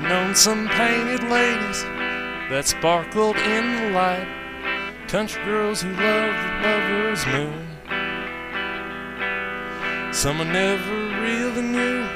known some painted ladies that sparkled in the light. Country girls who loved the lover's moon. Some I never really knew,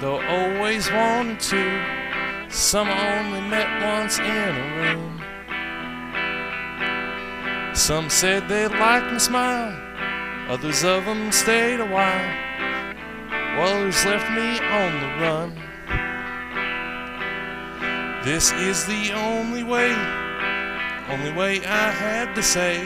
though always wanted to. Some I only met once in a room. Some said they liked my smile, others of them stayed a while, while others left me on the run. This is the only way, only way I had to say,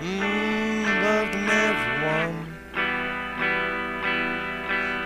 mmm, loved everyone.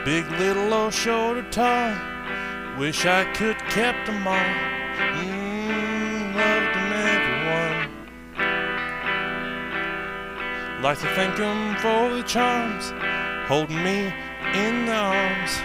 Big, little, or short or tall, wish I could kept them all. Mmm, loved everyone. Like to thank them for the charms, holding me in their arms,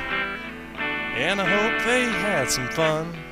and I hope they had some fun.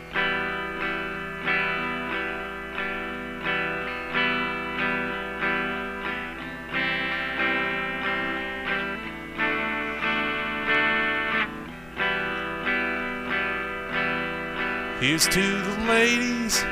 Here's to the ladies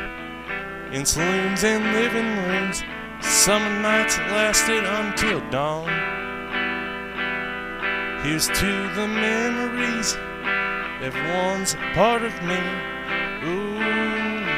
in saloons and living rooms. Summer nights lasted until dawn. Here's to the memories, everyone's a part of me. Ooh,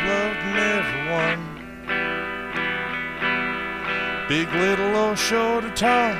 loved everyone. Big, little, or short or tall,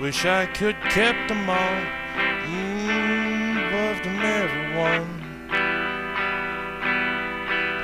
wish I could kept them all.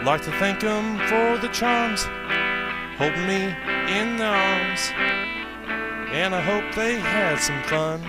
Like to thank 'em for the charms, holding me in their arms, and I hope they had some fun.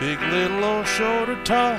Big, little, or short or tall,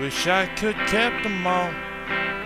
wish I could kept 'em all.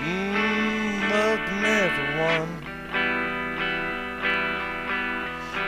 Mmm, loved 'em everyone.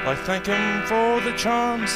To thank 'em for the charms,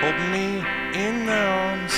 holding me in their arms,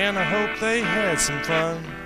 and I hope they had some fun.